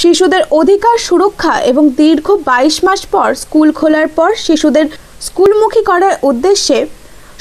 শিশুদের অধিকার সুরক্ষা এবং দীর্ঘ বাইশ মাস পর স্কুল খোলার পর শিশুদের স্কুলমুখী করার উদ্দেশ্যে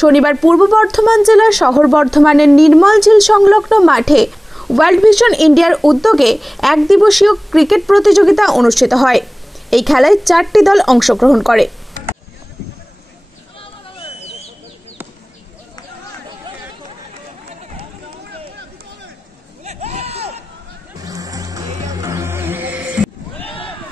শনিবার পূর্ব বর্ধমান জেলার শহর বর্ধমানের নির্মল ঝিল সংলগ্ন মাঠে ওয়ার্ল্ড ভিশন ইন্ডিয়ার উদ্যোগে এক দিবসীয় ক্রিকেট প্রতিযোগিতা অনুষ্ঠিত হয়। এই খেলায় চারটি দল অংশগ্রহণ করে।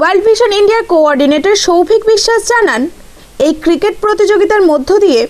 ওয়ার্ল্ড ভিশন ইন্ডিয়ার কোঅর্ডিনেটর সৌভিক বিশ্বাস জানান, এই ক্রিকেট প্রতিযোগিতার মধ্য দিয়ে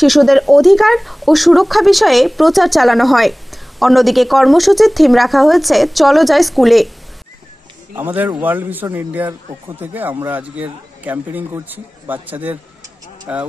শিশুদের অধিকার ও সুরক্ষা বিষয়ে প্রচার চালানো হয়। অন্যদিকে কর্মসূচির থিম রাখা হয়েছে, চলো যায় স্কুলে। আমাদের ওয়ার্ল্ড ভিশন ইন্ডিয়ার পক্ষ থেকে আমরা আজকের ক্যাম্পেনিং করছি। বাচ্চাদের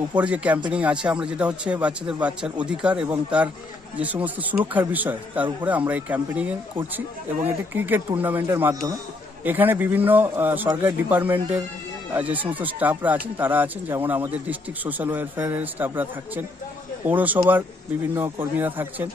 উপরে যে ক্যাম্পেনিং আছে, আমরা যেটা হচ্ছে বাচ্চাদের বাচ্চার অধিকার এবং তার যে সমস্ত সুরক্ষার বিষয়, তার উপরে আমরা এই ক্যাম্পেনিং করছি এবং এটি ক্রিকেট টুর্নামেন্টের মাধ্যমে। এখানে বিভিন্ন সরকারি ডিপার্টমেন্টের যে সমস্ত স্টাফরা আছেন, তারা আছেন। যেমন আমাদের ডিস্ট্রিক্ট সোশ্যাল ওয়েলফেয়ারের স্টাফরা থাকছেন। পৌরসভার বিভিন্ন কর্মীরা থাকছেন।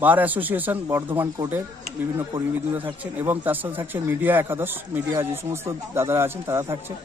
বার অ্যাসোসিয়েশন, বর্ধমান কোর্টের বিভিন্ন কর্মীবৃন্দরা থাকছেন। এবং তার সাথে থাকছেন মিডিয়া একাদশ। মিডিয়া যে সমস্ত দাদারা আছেন, তারা থাকছেন।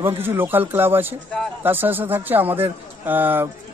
এবং কিছু লোকাল ক্লাব আছে। তার সাথে সাথে থাকছে আমাদের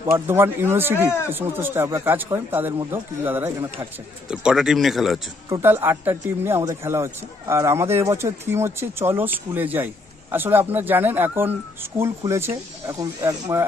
বর্ধমান ইউনিভার্সিটি যে সমস্ত স্টাফরা কাজ করেন তাদের মধ্যেও কিছু দাদারা এখানে থাকছে। তো কটা টিম নিয়ে খেলা হচ্ছে? টোটাল আটটা টিম নিয়ে আমাদের খেলা হচ্ছে। আর আমাদের এবছর থিম হচ্ছে চলো স্কুলে যাই। আসলে আপনারা জানেন এখন স্কুল খুলেছে এখন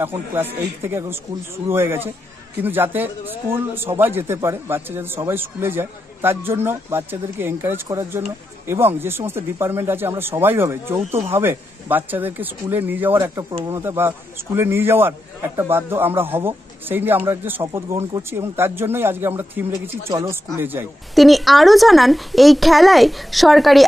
এখন ক্লাস এইট থেকে এখন স্কুল শুরু হয়ে গেছে। কিন্তু যাতে স্কুল সবাই যেতে পারে বাচ্চা যাতে সবাই স্কুলে যায় তার জন্য, বাচ্চাদেরকে এনকারেজ করার জন্য এবং যে সমস্ত ডিপার্টমেন্ট আছে, আমরা সবাইভাবে যৌথভাবে বাচ্চাদেরকে স্কুলে নিয়ে যাওয়ার একটা প্রবণতা বা স্কুলে নিয়ে যাওয়ার একটা বাধ্য আমরা হব। সেই নিয়ে আমরা যে শপথ গ্রহণ করছি এবং তার জন্যই আজকে আমরা থিম রেখেছি, চলো স্কুলে যাই। তিনি আরও জানান, এই খেলায় সরকারি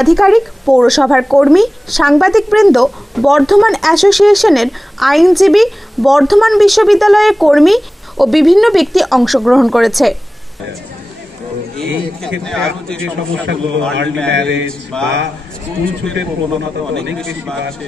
আধিকারিক, পৌরসভার কর্মী সাংবাদিক সাংবাদিকবৃন্দ, বর্ধমান অ্যাসোসিয়েশনের আইনজীবী, বর্ধমান বিশ্ববিদ্যালয়ের কর্মী ও বিভিন্ন ব্যক্তি অংশগ্রহণ করেছে। এই ক্ষেত্রে আরও যে সমস্যাগুলো আর্লি ম্যারেজ বা প্রবণতা অনেক বেশি বাড়ছে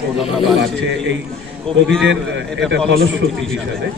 প্রবণতা বাড়ছে, এই কোভিডের এটা ফলশ্রুতি হিসাবে।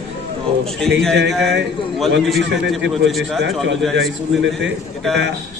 তো সেই জায়গায় ওয়ার্ল্ড যে প্রচেষ্টা যাই স্কুলেতে, এটা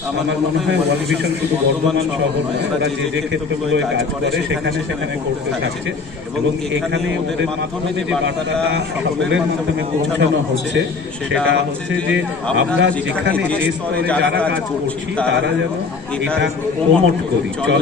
আমার মনে হয় ওয়ার্ল্ড ভিশন শুধু বর্ধমান শহর ওরা যে যে ক্ষেত্রগুলোয় কাজ করে, সেখানে সেখানে করতে থাকছে। এবং এখানে ওদের মাধ্যমে যে বার্তাটা সকলের মাধ্যমে পৌঁছানো হচ্ছে, সেটা হচ্ছে যে আমরা যেখানে যে স্তরে যারা কাজ করছি, তারা যেন এটা প্রমোট করি। চল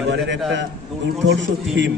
এবারের একটা দুর্ধর্ষ থিম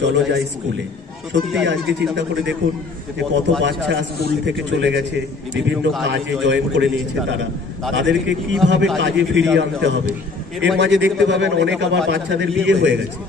চলো যাই স্কুলে। সত্যি আজকে চিন্তা করে দেখুন যে কত বাচ্চা স্কুল থেকে চলে গেছে, বিভিন্ন কাজে জয়েন করে নিয়েছে তারা। তাদেরকে কীভাবে কাজে ফিরিয়ে আনতে হবে? এর মাঝে দেখতে পাবেন অনেক আবার বাচ্চাদের বিয়ে হয়ে গেছে।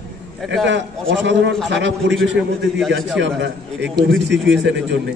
একটা অসাধারণ খারাপ পরিবেশের মধ্যে দিয়ে যাচ্ছি আমরা এই কোভিড সিচুয়েশনের জন্য।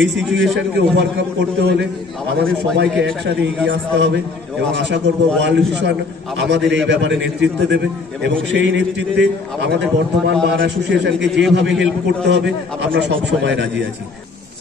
এই সিচুয়েশনকে ওভারকাম করতে হলে আমাদের সবাইকে একসাথে এগিয়ে আসতে হবে এবং আশা করব ওয়ার্ল্ড ভিশন আমাদের এই ব্যাপারে নেতৃত্ব দেবে এবং সেই নেতৃত্বে আমাদের বর্তমান বার অ্যাসোসিয়েশনকে যেভাবে হেল্প করতে হবে, আমরা সব সময় রাজি আছি।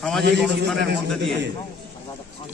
সামাজিক অনুষ্ঠানের মধ্যে দিয়ে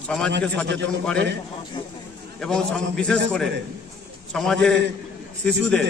সমাজকে সচেতন করে এবং বিশেষ করে সমাজে শিশুদের,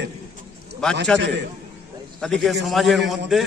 বাচ্চাদের, তাদেরকে সমাজের মধ্যে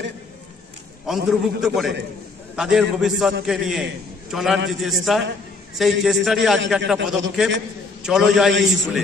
অন্তর্ভুক্ত করে তাদের ভবিষ্যৎকে নিয়ে চলার যে চেষ্টা, সেই চেষ্টারই আজকে একটা পদক্ষেপ। চলো যাই স্কুলে।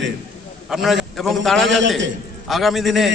আপনারা এবং তারা যাতে আগামী দিনে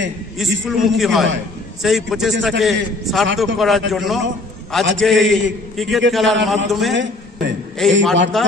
স্কুলমুখী হয়, সেই প্রচেষ্টাকে সার্থক করার জন্য আজকে এই ক্রিকেট খেলার মাধ্যমে এই বার্তা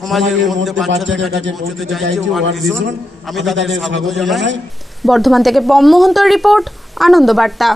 সমাজের মধ্যে বাচ্চাদের কাছে পৌঁছতে চাইছে ওয়ার্ল্ড ভিশন আমি তাদের স্বাগত জানাই। বর্ধমান থেকে পম মোহন্তর রিপোর্ট, আনন্দ বার্তা।